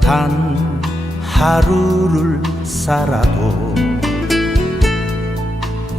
단 하루를 살아도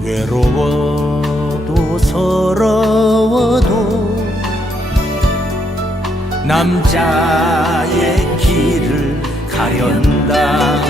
외로워도 서러워도 남자의 길을 가련다.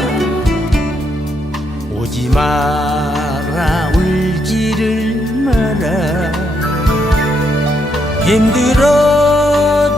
오지 마라 울지를 마라. 힘들어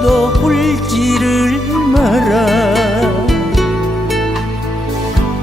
도 울지를 마라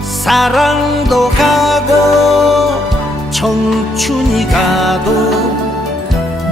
사랑도 가고 청춘이 가도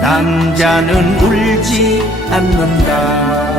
남자는 울지 않는다.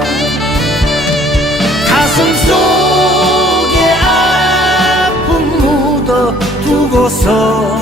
가슴 속에 아픔 묻어 두고서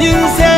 인생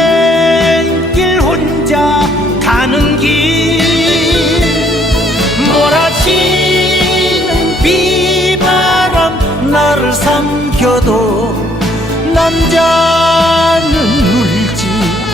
남자는 울지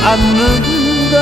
않는다.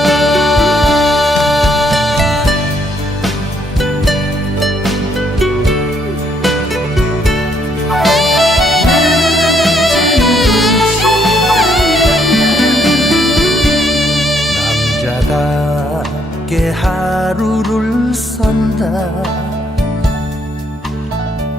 남자답게 하루를 산다.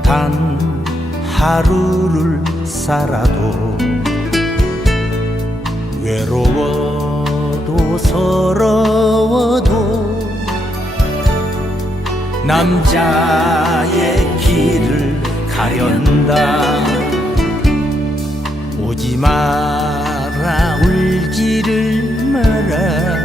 단 하루를 살아도 외로워도 서러워도 남자의 길을 가련다. 오지 마라 울지를 마라.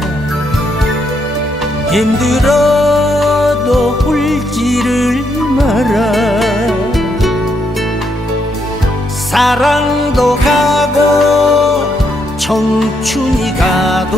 힘들어도 울지를 청춘이 가도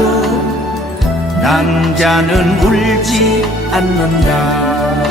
남자는 울지 않는다.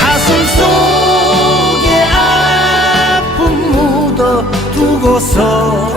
가슴 속에 아픔 묻어 두고서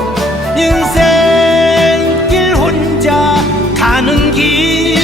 인생길 혼자 가는 길.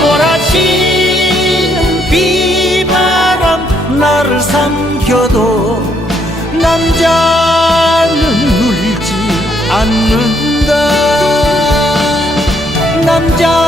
몰아치는 비바람 나를 삼켜도 않는 I'm.